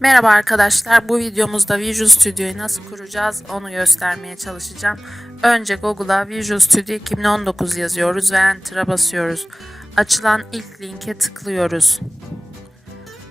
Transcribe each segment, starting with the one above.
Merhaba arkadaşlar. Bu videomuzda Visual Studio'yu nasıl kuracağız onu göstermeye çalışacağım. Önce Google'a Visual Studio 2019 yazıyoruz ve Enter'a basıyoruz. Açılan ilk linke tıklıyoruz.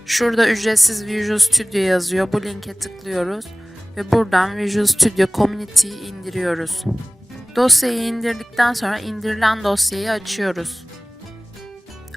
Şurada ücretsiz Visual Studio yazıyor. Bu linke tıklıyoruz ve buradan Visual Studio Community'yi indiriyoruz. Dosyayı indirdikten sonra indirilen dosyayı açıyoruz.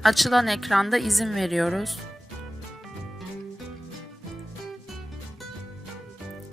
Açılan ekranda izin veriyoruz.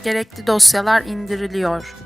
Gerekli dosyalar indiriliyor.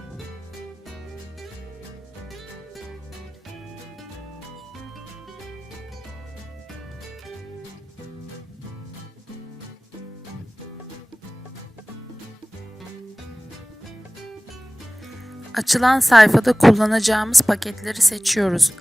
Açılan sayfada kullanacağımız paketleri seçiyoruz.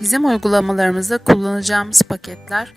Bizim uygulamalarımızda kullanacağımız paketler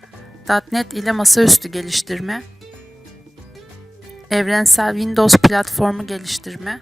.NET ile masaüstü geliştirme, evrensel Windows platformu geliştirme,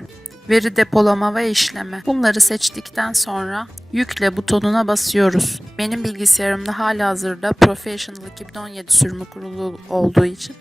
veri depolama ve işleme. Bunları seçtikten sonra yükle butonuna basıyoruz. Benim bilgisayarımda halihazırda Professional 2017 sürümü kurulu olduğu için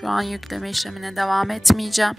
şu an yükleme işlemine devam etmeyeceğim.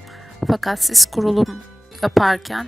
Fakat siz kurulum yaparken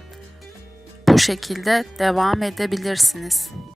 bu şekilde devam edebilirsiniz.